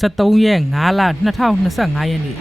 73ရက်5လ2025ရက်နေ့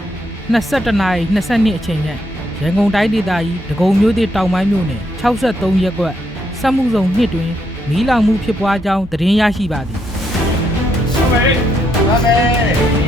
22နာရီ22အချိန်နဲ့ရန်ကုန်တိုင်းဒေသကြီးဒဂုံမြို့သစ်တောင်ပိုင်းမြို့နယ်63ရပ်ကွက်စက်မှုဇုံနှစ်တွင်မီးလောင်မှုဖြစ်ပွားကြောင်းသတင်းရရှိပါသည်လို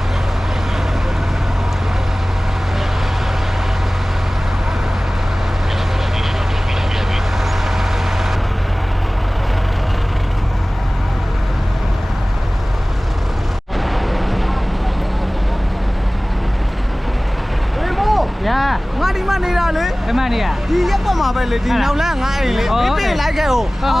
ငါဒီမှာနေတာလေအမှန်နေရ ဒီရက်ပေါ်မှာပဲလေဒီဟုတ်လားနောက်လမ်းငါအိမ်လေအော်မင်းပြင်လိုက်ခဲ့ဟိုဟုတ်အာ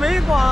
မင်းကွာ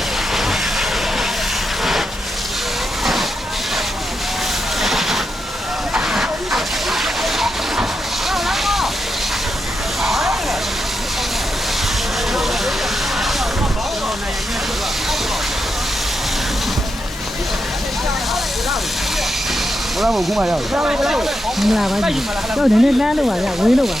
ဘယ်တော့မှခုမှရောက်။မလာပါဘူး။တော့နည်းနည်းလမ်းလို့ပါဗျဝေးလို့ပါ။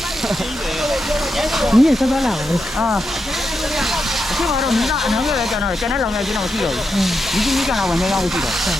ညီရဆက်သွားလာပါဦးအာအချိန်မှာတော့မင်းကအနောက်ရဲ့ကျန်တော့ကျန်တဲ့လောင်ရဲ့ကျင်းတော့မရှိတော့ဘူးဒီကြီးကျန်တော့ဝင်နေရောက်ရှိတော့။က်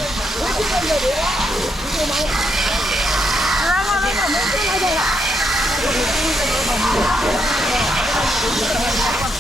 မှာ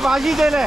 भाजी देणे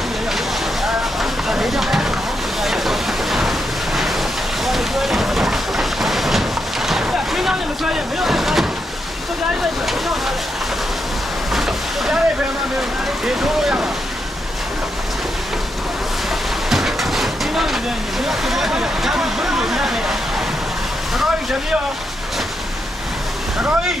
高い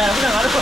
그냥 알아 서.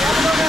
야, 그러 면.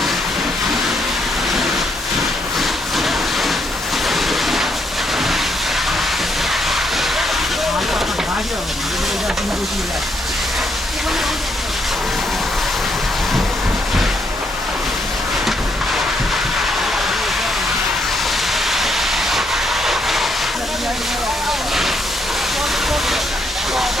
Thank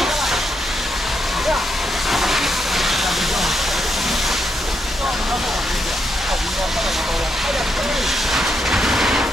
you.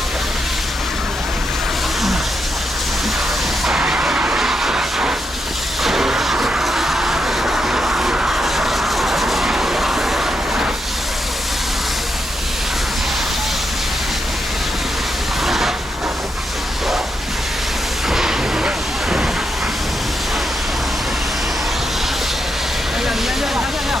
亮。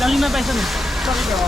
让你们摆上面，上一点哦。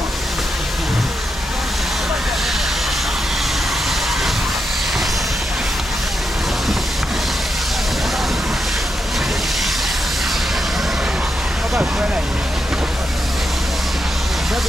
老板回来了，小点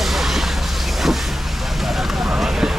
点。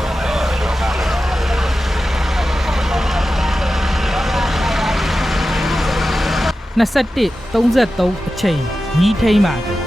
21:33အချိန်မီးထိမ့်ပါသည်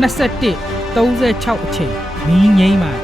21:36အချိန်မီးငိမ့်ပါသည်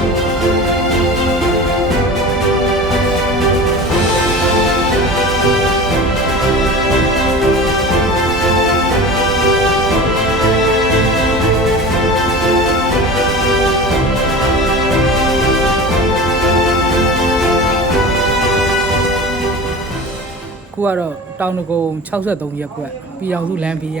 ယ်ခုကတော့တောင်တကုံ63ရက်ကွက်ပြည်အောင်စုလမ်းဘေးက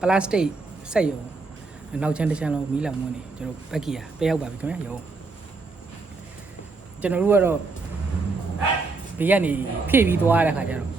ပလတ်စတစ်ဆက်ရုံနောက်ချမ်းတစ်ချမ်းလုံးမီးလောင်မွန်းနေကျွန်တော်ဘက်ကီယာပဲရောက်ပါပြီခင်ဗျာရုံကျွန်တော်တို့ကတော့ဘေးကနေဖြည့်ပြီးသွားတဲ့ခါကျတော့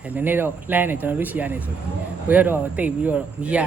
အဲနည်းနည်းတော့လှမ်းနေကျွန်တော်တို့ရှီကနေဆိုဘွေရတော့တိတ်ပြီးတော့မီးက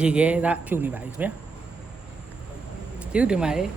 ရေခဲသားဖြုတ်နေပါပြီခင်ဗျာကျေးဇူးတင်ပါတယ်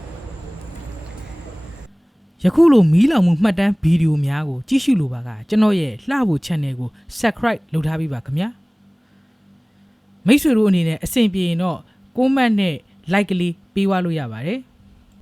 ယခုလိုမီးလောင်မှုမှတ်တမ်းဗီဒီယိုများကိုကြည့်ရှုလိုပါကကျွန်တော်ရဲ့လှဖို့ channel ကို subscribe လုပ်ထားပြီးပါခင်ဗျာမိတ်ဆွေတို့အနေနဲ့အဆင်ပြေရင်တော့ comment နဲ့ like ကလေးပေးသွားလို့ရပါတယ်